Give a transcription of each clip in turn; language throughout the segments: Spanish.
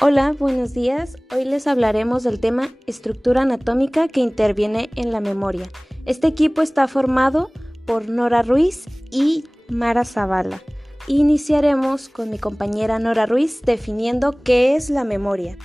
Hola, buenos días. Hoy les hablaremos del tema estructura anatómica que interviene en la memoria. Este equipo está formado por Nora Ruiz y Mara Zavala. Iniciaremos con mi compañera Nora Ruiz definiendo qué es la memoria.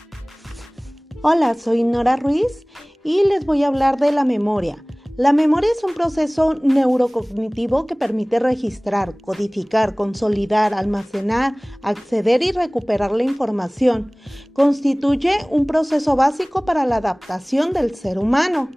Hola, soy Nora Ruiz y les voy a hablar de la memoria. La memoria es un proceso neurocognitivo que permite registrar, codificar, consolidar, almacenar, acceder y recuperar la información. Constituye un proceso básico para la adaptación del ser humano.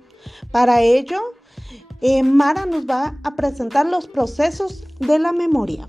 Para ello, eh, Mara nos va a presentar los procesos de la memoria.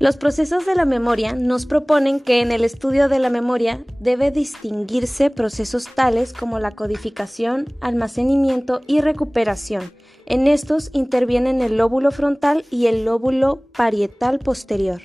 Los procesos de la memoria nos proponen que en el estudio de la memoria debe distinguirse procesos tales como la codificación, almacenamiento y recuperación. En estos intervienen el lóbulo frontal y el lóbulo parietal posterior.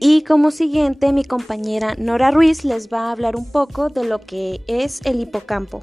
Y como siguiente, mi compañera Nora Ruiz les va a hablar un poco de lo que es el hipocampo.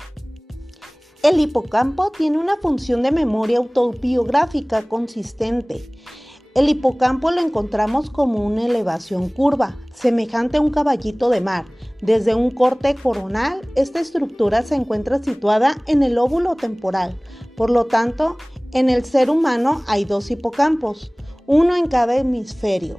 El hipocampo tiene una función de memoria autobiográfica consistente. El hipocampo lo encontramos como una elevación curva, semejante a un caballito de mar. Desde un corte coronal, esta estructura se encuentra situada en el óvulo temporal. Por lo tanto, en el ser humano hay dos hipocampos, uno en cada hemisferio.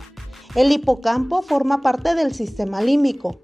El hipocampo forma parte del sistema límbico.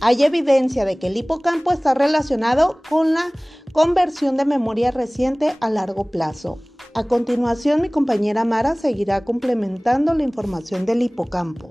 Hay evidencia de que el hipocampo está relacionado con la conversión de memoria reciente a largo plazo. A continuación, mi compañera Mara seguirá complementando la información del hipocampo.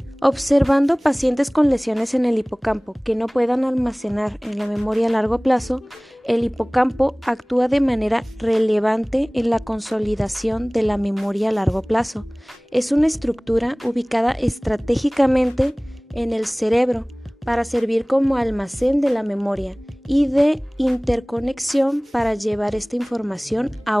Observando pacientes con lesiones en el hipocampo que no puedan almacenar en la memoria a largo plazo, el hipocampo actúa de manera relevante en la consolidación de la memoria a largo plazo. Es una estructura ubicada estratégicamente en el cerebro para servir como almacén de la memoria y de interconexión para llevar esta información a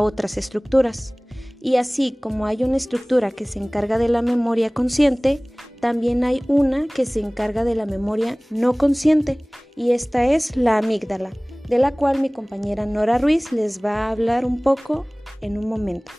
otras estructuras. Y así como hay una estructura que se encarga de la memoria consciente, también hay una que se encarga de la memoria no consciente, y esta es la amígdala, de la cual mi compañera Nora Ruiz les va a hablar un poco en un momento.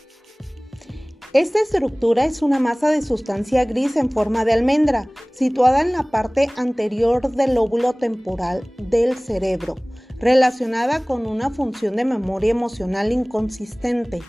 Esta estructura es una masa de sustancia gris en forma de almendra, situada en la parte anterior del lóbulo temporal del cerebro, relacionada con una función de memoria emocional inconsistente,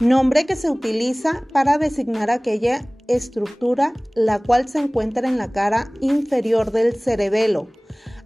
nombre que se utiliza para designar aquella estructura la cual se encuentra en la cara inferior del cerebelo,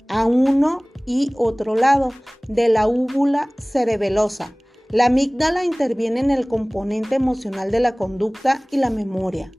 a uno y otro lado de la úvula cerebelosa la amígdala interviene en el componente emocional de la conducta y la memoria.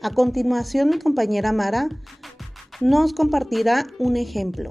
A continuación, mi compañera Mara nos compartirá un ejemplo.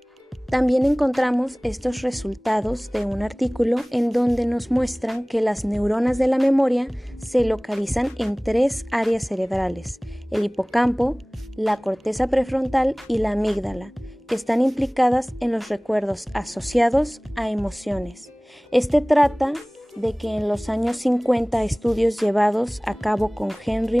También encontramos estos resultados de un artículo en donde nos muestran que las neuronas de la memoria se localizan en tres áreas cerebrales, el hipocampo, la corteza prefrontal y la amígdala, que están implicadas en los recuerdos asociados a emociones. Este trata de que en los años 50 estudios llevados a cabo con Henry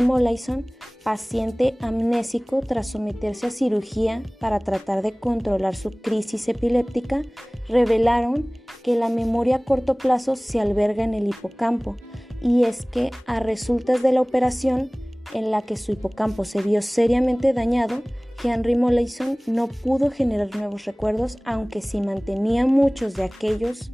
Molaison, paciente amnésico tras someterse a cirugía para tratar de controlar su crisis epiléptica, revelaron que la memoria a corto plazo se alberga en el hipocampo y es que a resultas de la operación en la que su hipocampo se vio seriamente dañado, Henry Molaison no pudo generar nuevos recuerdos aunque sí mantenía muchos de aquellos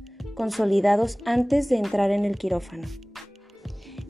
consolidados antes de entrar en el quirófano.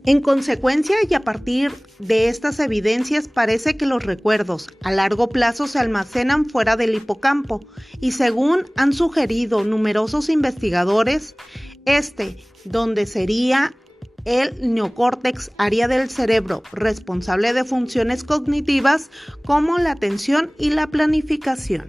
En consecuencia y a partir de estas evidencias parece que los recuerdos a largo plazo se almacenan fuera del hipocampo y según han sugerido numerosos investigadores, este, donde sería el neocórtex, área del cerebro responsable de funciones cognitivas como la atención y la planificación.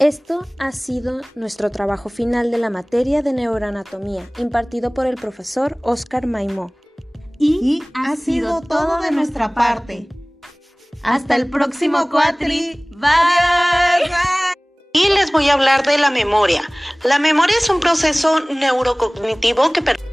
Esto ha sido nuestro trabajo final de la materia de neuroanatomía, impartido por el profesor Oscar Maimó. Y, ha sido todo de nuestra parte. Hasta el próximo cuatri. Bye. Y les voy a hablar de la memoria. La memoria es un proceso neurocognitivo que permite